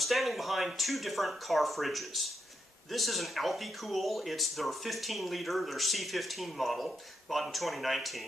I'm standing behind two different car fridges. This is an Alpicool. It's their 15 liter, their C15 model, bought in 2019.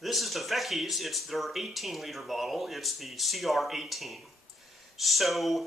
This is the VECYS. It's their 18 liter model. It's the CR18. So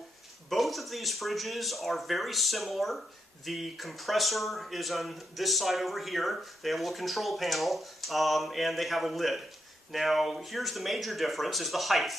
both of these fridges are very similar. The compressor is on this side over here. They have a little control panel um, and they have a lid. Now here's the major difference is the height.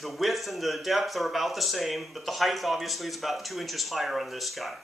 The width and the depth are about the same, but the height obviously is about two inches higher on this guy.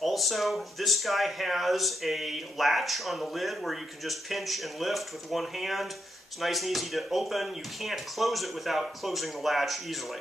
Also, this guy has a latch on the lid where you can just pinch and lift with one hand. It's nice and easy to open. You can't close it without closing the latch easily.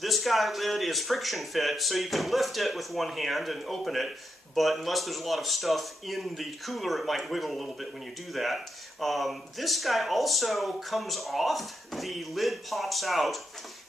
This guy lid is friction fit, so you can lift it with one hand and open it, but unless there's a lot of stuff in the cooler, it might wiggle a little bit when you do that. Um, this guy also comes off, the lid pops out,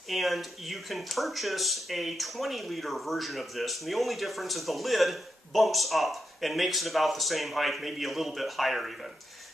and you can purchase a 20 liter version of this, and the only difference is the lid bumps up and makes it about the same height, maybe a little bit higher even.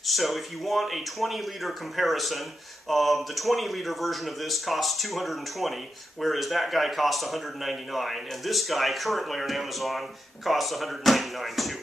So if you want a 20 liter comparison, um, the 20 liter version of this costs 220, whereas that guy costs 199, and this guy currently on Amazon costs 199 too.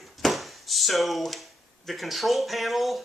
So the control panel,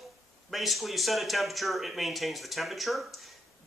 basically you set a temperature, it maintains the temperature.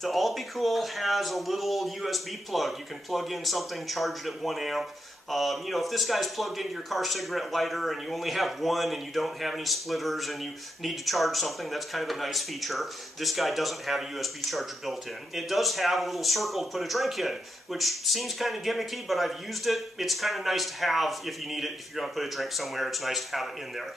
The Alpicool has a little USB plug. You can plug in something, charge it at 1 amp. Um, you know, if this guy's plugged into your car cigarette lighter and you only have one and you don't have any splitters and you need to charge something, that's kind of a nice feature. This guy doesn't have a USB charger built in. It does have a little circle to put a drink in, which seems kind of gimmicky, but I've used it. It's kind of nice to have if you need it. If you're going to put a drink somewhere, it's nice to have it in there.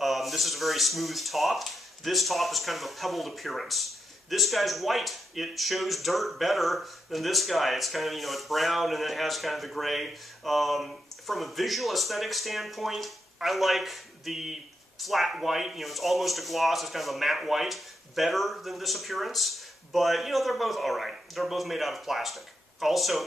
Um, this is a very smooth top. This top is kind of a pebbled appearance. This guy's white. It shows dirt better than this guy. It's kind of, you know, it's brown and it has kind of the gray. Um, from a visual aesthetic standpoint, I like the flat white. You know, it's almost a gloss. It's kind of a matte white. Better than this appearance. But, you know, they're both all right. They're both made out of plastic. Also,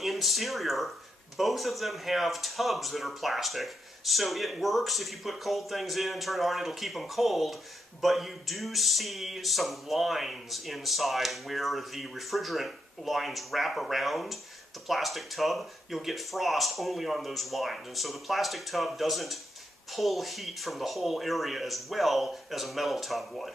interior, both of them have tubs that are plastic. So it works if you put cold things in, and turn it on, it'll keep them cold, but you do see some lines inside where the refrigerant lines wrap around the plastic tub. You'll get frost only on those lines, and so the plastic tub doesn't pull heat from the whole area as well as a metal tub would.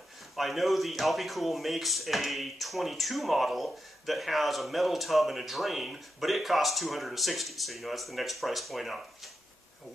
I know the Alpicool makes a 22 model that has a metal tub and a drain, but it costs 260, so you know that's the next price point up.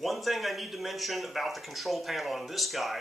One thing I need to mention about the control panel on this guy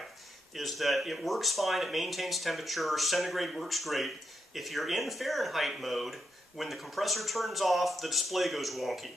is that it works fine, it maintains temperature, centigrade works great. If you're in Fahrenheit mode, when the compressor turns off, the display goes wonky.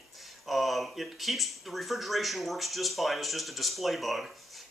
Um, it keeps, the refrigeration works just fine, it's just a display bug.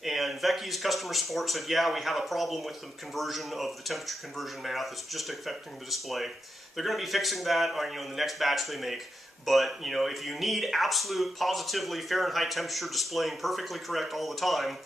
And VECYS customer support said, yeah, we have a problem with the conversion of the temperature conversion math, it's just affecting the display. They're going to be fixing that on, you know, in the next batch they make. But, you know, if you need absolute positively Fahrenheit temperature displaying perfectly correct all the time,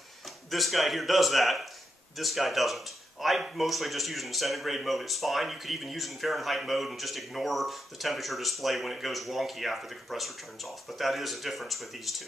this guy here does that. This guy doesn't. I mostly just use it in centigrade mode. It's fine. You could even use it in Fahrenheit mode and just ignore the temperature display when it goes wonky after the compressor turns off. But that is a difference with these two.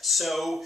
So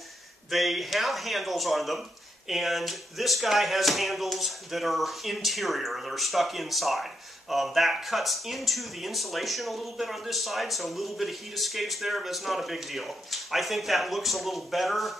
they have handles on them. And this guy has handles that are interior, that are stuck inside. Um, that cuts into the insulation a little bit on this side, so a little bit of heat escapes there, but it's not a big deal. I think that looks a little better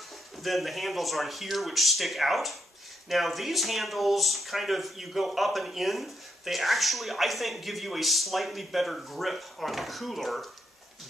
than the handles on here, which stick out. Now these handles kind of, you go up and in, they actually, I think, give you a slightly better grip on the cooler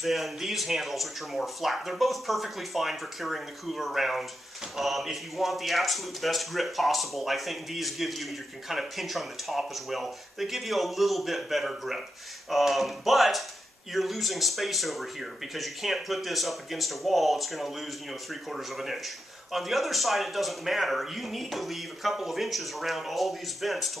than these handles, which are more flat. They're both perfectly fine for carrying the cooler around. Um, if you want the absolute best grip possible, I think these give you, you can kind of pinch on the top as well. They give you a little bit better grip. Um, but you're losing space over here because you can't put this up against a wall. It's going to lose, you know, three quarters of an inch. On the other side, it doesn't matter. You need to leave a couple of inches around all these vents to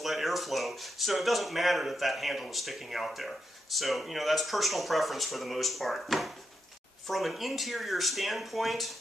let air flow, so it doesn't matter that that handle is sticking out there. So, you know, that's personal preference for the most part. From an interior standpoint,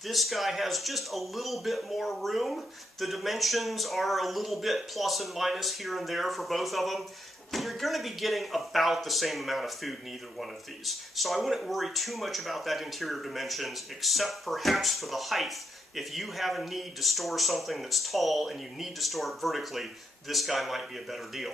this guy has just a little bit more room. The dimensions are a little bit plus and minus here and there for both of them. You're going to be getting about the same amount of food in either one of these. So I wouldn't worry too much about that interior dimensions, except perhaps for the height. If you have a need to store something that's tall and you need to store it vertically, this guy might be a better deal.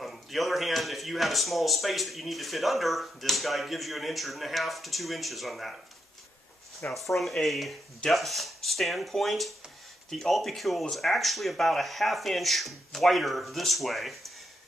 On the other hand, if you have a small space that you need to fit under, this guy gives you an inch and a half to two inches on that. Now from a depth standpoint, the Alpicool is actually about a half inch wider this way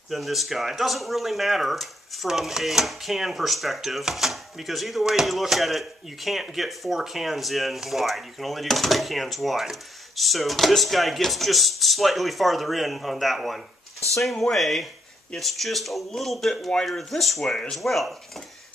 than this guy. It doesn't really matter from a can perspective because either way you look at it, you can't get four cans in wide. You can only do three cans wide. So this guy gets just slightly farther in on that one. Same way, it's just a little bit wider this way as well.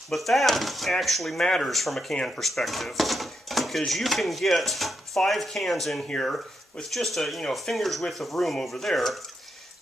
But that actually matters from a can perspective because you can get five cans in here with just a you know finger's width of room over there.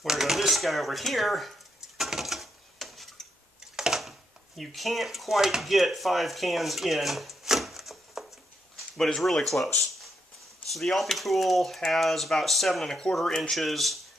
Whereas on this guy over here, you can't quite get five cans in, but it's really close. So the Alpicool has about seven and a quarter inches.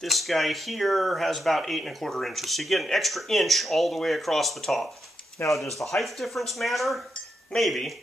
This guy here has about eight and a quarter inches. So you get an extra inch all the way across the top. Now, does the height difference matter? Maybe.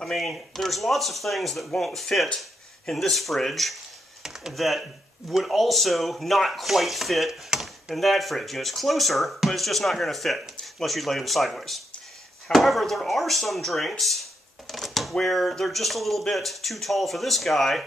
I mean, there's lots of things that won't fit in this fridge that would also not quite fit in that fridge. You know, it's closer, but it's just not going to fit unless you lay them sideways. However, there are some drinks where they're just a little bit too tall for this guy,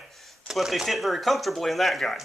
but they fit very comfortably in that guy.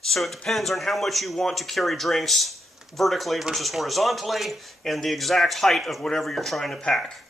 So it depends on how much you want to carry drinks vertically versus horizontally, and the exact height of whatever you're trying to pack.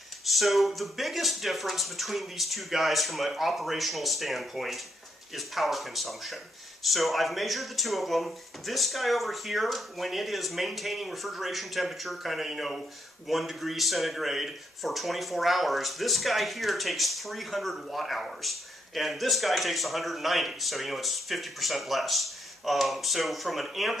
So the biggest difference between these two guys from an operational standpoint is power consumption. So I've measured the two of them. This guy over here, when it is maintaining refrigeration temperature, kind of, you know, one degree centigrade for 24 hours, this guy here takes 300 watt hours. And this guy takes 190, so, you know, it's 50% less. Um, so from an amp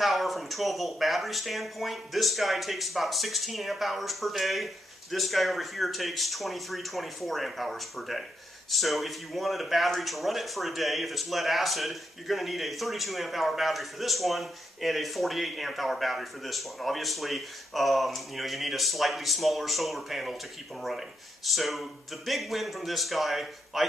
hour, from a 12 volt battery standpoint, this guy takes about 16 amp hours per day. This guy over here takes 23, 24 amp hours per day. So if you wanted a battery to run it for a day, if it's lead acid, you're going to need a 32 amp hour battery for this one and a 48 amp hour battery for this one. Obviously, um, you know, you need a slightly smaller solar panel to keep them running. So the big win from this guy, I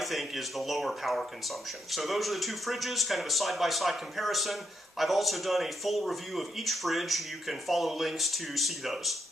think, is the lower power consumption. So those are the two fridges, kind of a side-by-side -side comparison. I've also done a full review of each fridge. You can follow links to see those.